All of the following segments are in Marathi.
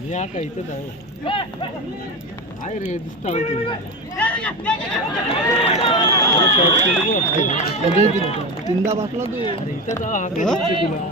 मी आता इथंच आहे. आहे रे दिसता तीनदा बसला तू इथंच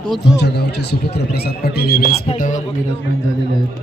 तोच तुमच्या गावचे सुपुत्र प्रसाद पाटील हे व्यासपीठावर विराजमान झालेले आहेत.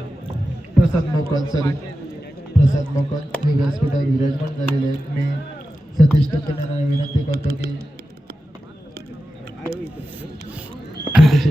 प्रसाद मोकल सॉरी प्रसाद मोकल हे व्यासपीठावर विराजमान झालेले आहेत. मी सतीश टक्केनांना विनंती करतो की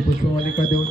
पुष्पमालिका देऊन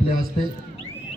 आपल्या हस्ते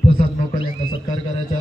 प्रसाद मोकल सत्कार करायचा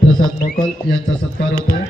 प्रसाद मोकल यांचा सत्कार होतोय।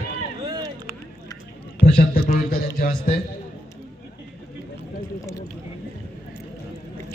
प्रशांत बोरकर यांच्या हस्ते।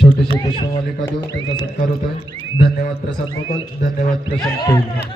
छोटीशी पुष्पमालिका देऊन त्यांचा सत्कार होतोय. धन्यवाद प्रसाद मोकल धन्यवाद प्रशांत बोरकर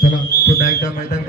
चला, पुन्हा एकदा मैदान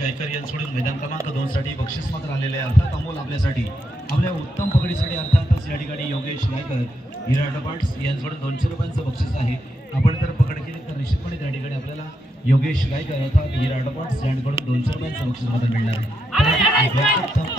गायकर यांच्याकडून मैदान क्रमांक दोन साठी बक्षीस मात्र आलेले आहे. अर्थात अमोल आपल्यासाठी आपल्या उत्तम पकडीसाठी अर्थातच या ठिकाणी योगेश गायकर हिरा डपाट्स यांच्याकडून दोनशे रुपयांचं बक्षीस आहे. आपण जर पकड केली तर निश्चितपणे त्या ठिकाणी आपल्याला योगेश गायकर अर्थात हिरा डपाट्स यांच्याकडून दोनशे रुपयांचं बक्षीस मात्र मिळणार आहे.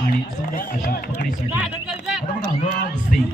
आणि सुंदर अशा पकडीसाठी. आता बघा अनुराग सिंग.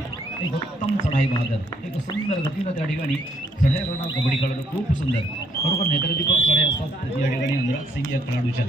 एक उत्तम चढाई बहादर एक सुंदर गतीनं त्या ठिकाणी चढाई करणार कबड्डी खेळाडू खूप सुंदर. बरोबर नेत्रदीपक चढाई असतात या ठिकाणी अनुराग सिंग या खेळाडूच्या.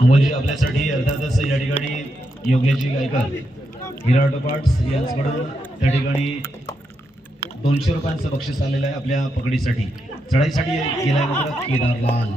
अमोलजी आपल्यासाठी अर्थातच या ठिकाणी योगेशजी गायकर हिरा पार्ट्स यांच्याकडून त्या ठिकाणी दोनशे रुपयांचं बक्षीस आलेलं आहे आपल्या पकडीसाठी. चढाईसाठी गेल्यानंतर केदार लाल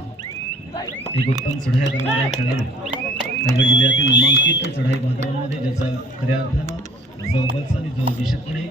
एक उत्तम चढाई करणारा खेळाडू. रायगड जिल्ह्यातील नामांकित चढाई बहादरांमध्ये ज्याचा खऱ्या अर्थानं जो अव्वलचा आणि जो निश्चितपणे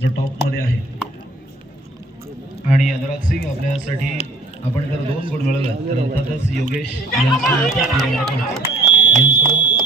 जो टॉपमध्ये आहे. आणि अनुराग सिंग आपल्यासाठी आपण जर दोन गुण मिळवलं तर अर्थातच योगेश यांच्याकडून यांच्याकडून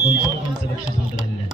दोनशे रुपयांचं बक्षीस मात्र झालेलं आहे.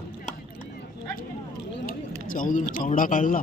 चौदा चौडा काढला.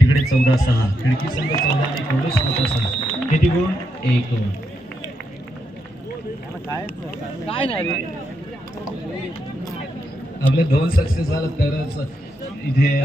तिकडे चौदा सहा खिडकी संघ चौदा आणि कोल्डू संघ सहा. किती गुण? एक गुण. काय नाही आपले दोन सक्सेस झालं तरच इथे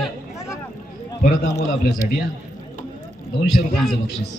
परत आमोल आपल्यासाठी हा? दोनशे रुपयांचं बक्षीस.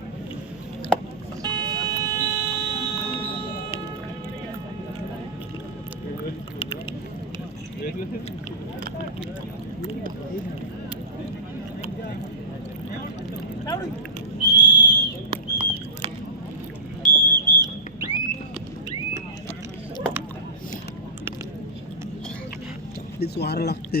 वार लागते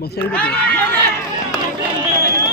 बसेल का ते? आई.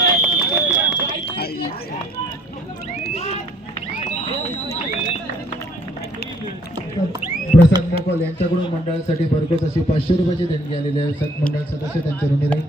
प्रसाद मोकल यांच्याकडून मंडळासाठी भरघोस अशी पाचशे रुपयाची देणगी आलेली आहे. मंडळ सदस्य त्यांचे ऋणी राहील.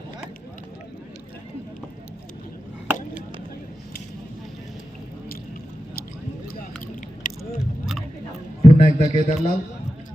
पुन्हा एकदा केदारलाल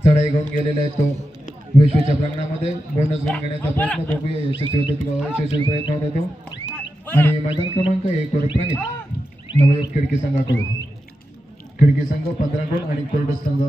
चढाई घेऊन गेलेला आहे तो विश्वच्या प्रांगणामध्ये. बोनस घेऊन घेण्याचा प्रयत्न बघूया. यशस्वी होतो किंवा अयशस्वी प्रयत्न होतो आणि मैदान क्रमांक एक वर प्रणित नवयुग खिडकी संघाकडून. खिडकी संघ पंधरा गुण आणि कोर्ट संघ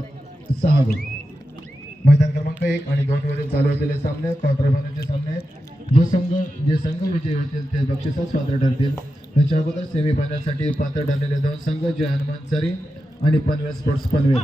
सहा गुण. मैदान क्रमांक एक आणि दोन वरील चालू असलेले सामने क्वार्टर सामने. जो संघ जे संघ विजयी होतील ते बक्षिसास पात्र ठरतील. त्याच्या अगोदर सेमीफायनलसाठी पात्र ठरलेले दोन संघ जे हनुमान सरी आणि पनवेल स्पोर्ट्स पनवेल.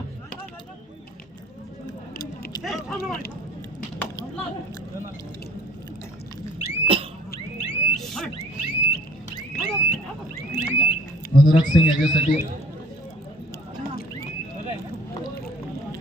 अनुराग सिंग यांच्यासाठी.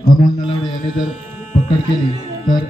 अमोल नलावडे यांनी जर पकड केली तर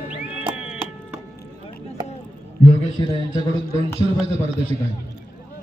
योगेश शिरा यांच्याकडून दोनशे रुपयाचं पारितोषिक आहे.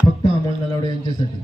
फक्त अमोल नलावडे यांच्यासाठी.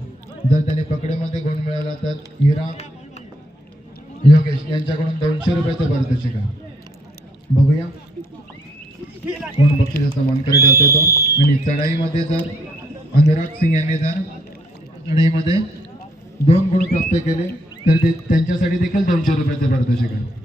जर त्यांनी पकडेमध्ये गुण मिळाला तर हिरा योगेश यांच्याकडून दोनशे रुपयाचं पारितोषिक आहे. बघूया. कोण बक्षिसाचा मानकरी ठरतो आणि चढाईमध्ये जर अनुराग सिंग यांनी जर लढाईमध्ये दोन गुण प्राप्त केले तर ते त्यांच्यासाठी देखील दोनशे रुपयाचे पारितोषिक आहे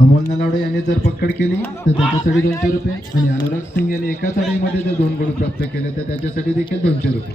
अमोल नलावडे यांनी जर पकड केली तर त्याच्यासाठी दोनशे रुपये. आणि अनुराग सिंग यांनी एकाच अडीमध्ये जर दोन गुण प्राप्त केले तर त्याच्यासाठी देखील दोनशे रुपये.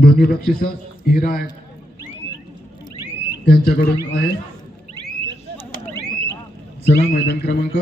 दोन्ही बक्षिस हिरा यांच्याकडून आहे चला मैदान क्रमांक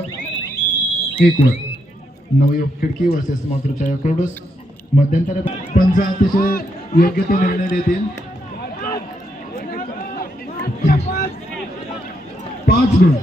एक वर. नवयुग खिडकी वर्सेस मातृच्या कोरडूस मध्यंतर पंच अतिशय योग्य तो निर्णय देतील. पाच गुण.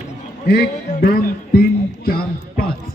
एक दोन तीन चार पाच.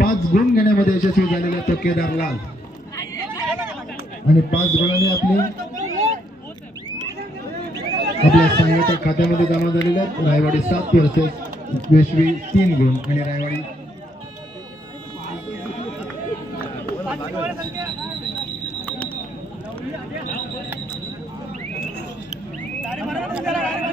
पाच गुण घेण्यामध्ये यशस्वी झालेला तो केदार लाल. आणि पाच गुणांनी आपले आपल्या संघाच्या खात्यामध्ये जमा झालेल्या रायवाडी सात वर्सेस वेशवी तीन गुण आणि रायवाडी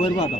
वर पाहता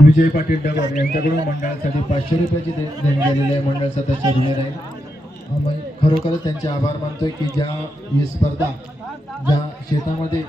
विजय पाटील डगर यांच्याकडून मंडळासाठी पाचशे रुपयाची दे- देणगी आलेली आहे. मंडळ सदस्य ऋणी राहील आम्ही खरोखरच त्यांचे आभार मानतोय की ज्या ही स्पर्धा ज्या शेतामध्ये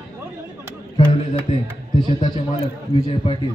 खेळवली जाते ते शेताचे मालक विजय पाटील.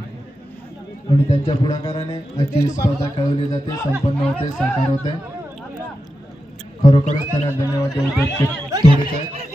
आणि त्यांच्या पुढाकाराने आजची ही स्पर्धा खेळवली जाते संपन्न होते साकार होते. खरोखरच त्यांना धन्यवाद देऊ थोडेच आहेत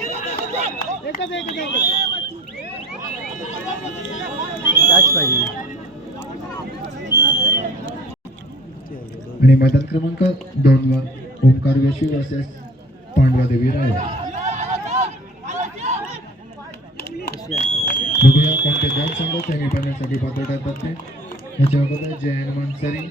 त्याच पाहिजे आणि मैदान क्रमांक दोन वर ओंकार वेशी वर्सेस पांडवादेवी राय. बघूया कोणते दोन संघ सेमीफायनलसाठी पात्र ठरतात ते. याच्या अगोदर जयन मानसरी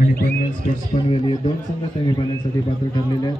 आणि पनवेल स्पोर्ट्स पनवेल हे दोन संघ सेमीफायनलसाठी पात्र ठरलेले आहेत.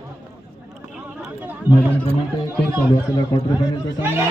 मैदान क्रमांक एक वर चालू असलेला क्वार्टर फायनलचा सामना.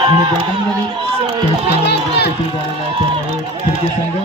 आणि दोघांमध्ये झालेला आहे संघ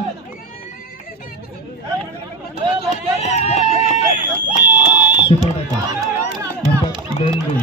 सुपर्णता अर्थात दोन गुण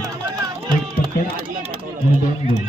एक पकड आणि दोन गुण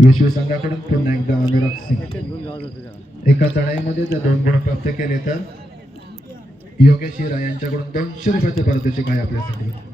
विश्व संघाकडून पुन्हा एकदा अनुराग सिंग. एका चढाईमध्ये जर दोन गुण प्राप्त केले तर योगेश हिरा यांच्याकडून दोनशे रुपयाचे पारितोषिक आहे आपल्यासाठी.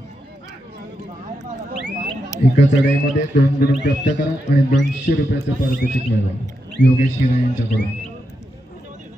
एका चढाईमध्ये दोन गुण प्राप्त करा आणि दोनशे रुपयाचं पारितोषिक मिळवा योगेश हिरा यांच्याकडून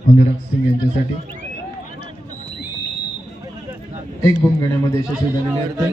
अनुराग सिंग यांच्यासाठी एक गुण घेण्यामध्ये यशस्वी झालेले आहेत ते.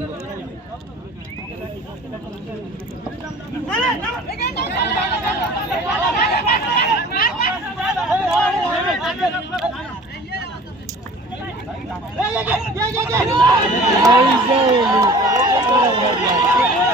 पुन्हा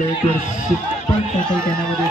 मैदान एक वर सुपर टॅकल करण्यामध्ये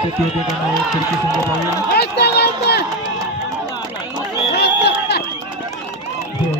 संघ पाहूया हो,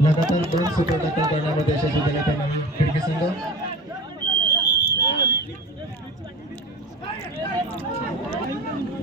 लगातार दोन सुपर टॅकल करण्यामध्ये यशस्वी झाले त्यांना. खिडकी संघ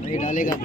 हे डालेगा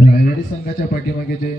रायवाडी संघाच्या पाठीमागे जे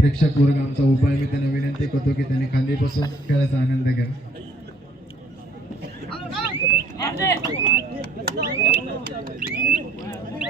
प्रेक्षक वर्ग आमचा उपाय मी त्यांना विनंती करतो की त्यांनी खांदीपासून खेळायचा आनंद घ्या.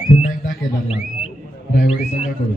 पुन्हा एकदा केदारनाथ रायवाडी संघाकडून.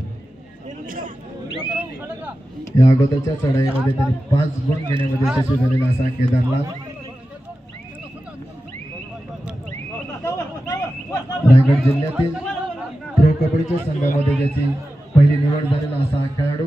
या अगोदरच्या चढाईमध्ये त्यांनी पाच गुण घेण्यामध्ये यशस्वी झालेला असा केदारनाथ. रायगड जिल्ह्यातील प्रो कबड्डीच्या संघामध्ये ज्याची पहिली निवड झालेला असा हा खेळाडू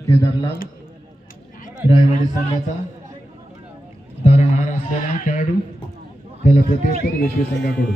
केदारलाल रायवाडी संघाचा तारणहार असलेला हा खेळाडू त्याला प्रत्युत्तर विश्व संघाकडून.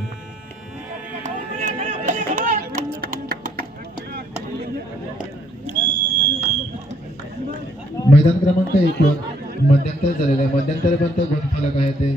मैदान क्रमांक एक मध्यंतर झालेला आहे मध्यंतरपर्यंत गुणफलक आहे ते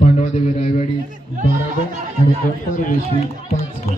पांडवादेवी रायवाडी बारा गण आणि ओंकार वेशवी पाच गण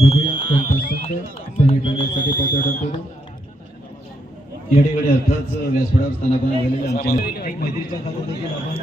बघूया कोणता संघ सेमीफायनलसाठी पात्र ठरतो या ठिकाणी व्यासपीठावर झालेले एक मैत्रीच्या खात्यात देखील आपण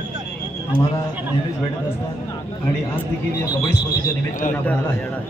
आम्हाला नेहमीच भेटत असतात. आणि आज देखील या कबड्डी स्पर्धेच्या निमित्तानं आपण आला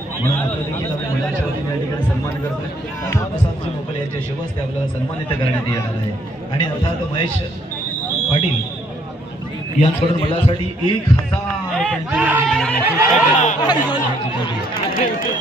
म्हणून आपलं देखील आपण मुलांच्या वतीने या ठिकाणी सन्मान करतो प्रसादजी मोकल यांच्या शुभ आपल्याला सन्मानित करण्यात येणार आहे. आणि अर्थात महेश पाटील यांच्याकडून मुलासाठी एक हजार रुपयांची देणगी दिलेली आहे. तिकडे मात्र किती?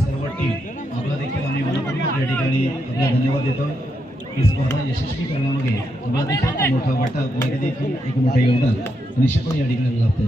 सर्व टीम आपला देखील आम्ही मनपूर्वक या ठिकाणी आपला धन्यवाद देतो. ही स्पर्धा यशस्वी करण्यामध्ये आपला देखील मोठा वाटा आपल्याला देखील एक मोठं योगदान निश्चितपणे या ठिकाणी लाभतंय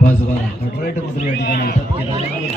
पाच बारा मात्र या ठिकाणी येतात. केदारनाथवर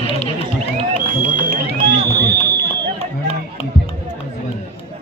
जबाबदारी जबाबदारी आणि इथे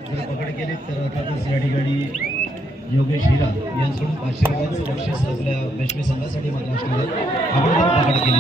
जर पकड केले तर अर्थातच या ठिकाणी योगेश हिरा यांच्याकडून पाचशे रुपयांचं बक्षीस आपल्या पेशवे संघासाठी मात्र असणार आहे आपण पकड केली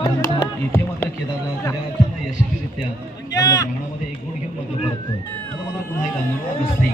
परंतु इथे मात्र केदारला खऱ्या अर्थानं यशस्वीरित्या आपल्या प्रांगणामध्ये एक गुण घेऊन मात्र परततो आता मला पुन्हा एक अनुभव दिसते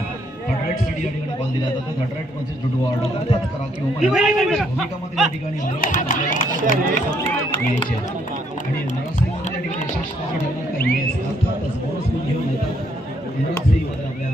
थर्डराईटसाठी या ठिकाणी कॉल दिला जातो. थर्डराईट म्हणजे जुडू ऑर्डर. अर्थात करा किंवा मला भूमिकामध्ये या ठिकाणी यायचे आणि नरासरीमध्ये या ठिकाणी यशस्वी ठरणार का येस अर्थातच बोनस गुण घेऊन येतात नरासरी मात्र आपल्या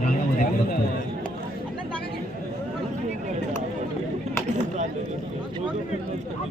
रांगामध्ये परततो आता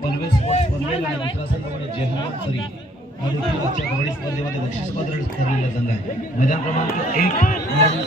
पनवेल स्पोर्ट्स पनवेल आणि दुसरा संघ म्हणजे जेहमत सरी हा देखील कबड्डी स्पर्धेमध्ये बक्षीस ठरलेला संघ आहे. मैदान क्रमांक एक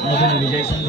मधून विजय संघ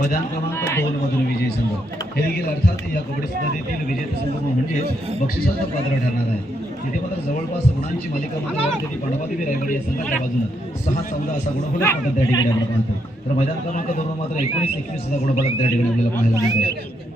मैदान क्रमांक दोन मधून विजयी संघ. हे देखील अर्थात या कबड्डी स्पर्धेतील विजेता संघ म्हणजेच बक्षिसाचं पात्र ठरणार आहे. तिथे मात्र जवळपास गुणांची मालिका मात्र पांडवादेवी रायगड या संघाच्या बाजूनं सहा चौदा असा गुणफलक मात्र त्या ठिकाणी आपण पाहतो तर मैदान क्रमांक दोन मात्र एकोणीस एकवीस असा गुणफलक त्या ठिकाणी आपल्याला पाहायला मिळतो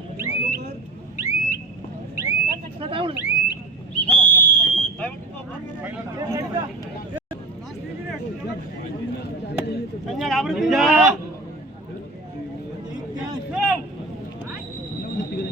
भेटला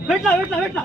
भेटला भेटला भेटला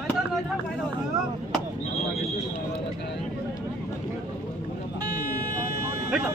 भेटला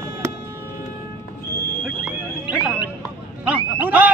हा हा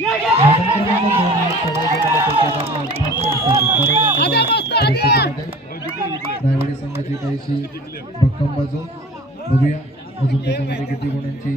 या या रायवाडी संघाची काहीशी भक्कम बाजू बघूया अजून त्याच्यामध्ये किती गुणांची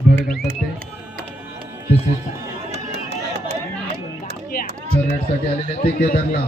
भर घालतात ते तसेच साठी आलेले ते केदारला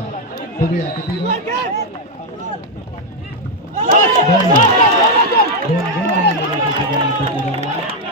बघूया किती गुण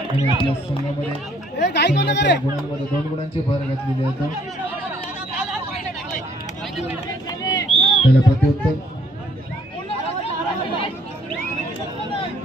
आणि आपल्या संघामध्ये गुणांमध्ये दोन गुणांची भर घातलेली आहे त्याला प्रत्युत्तर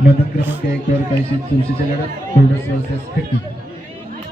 मदत क्रमांक एक वर काहीशी चौशीच्या लढत कोल्डस वर्सेस खिडकी.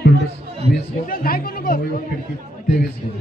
कोल्डस वीस गुण आणि नववी वर खिडकी तेवीस गुण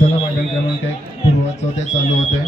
चला मैदान क्रमांक एक पूर्व चौथे चालू होते.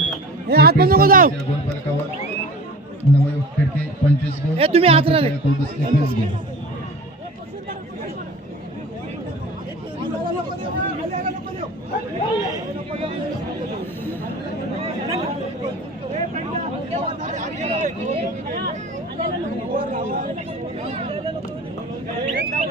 दोन फलकावर नववी खिडकी पंचवीस गुण तुम्ही एकवीस गुण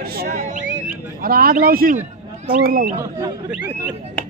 अरे आग लावशील कवर लावू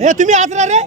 हे तुम्ही आचरा रे.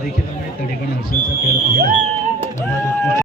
देखील आम्ही हर्षाचा खेळ पाहिला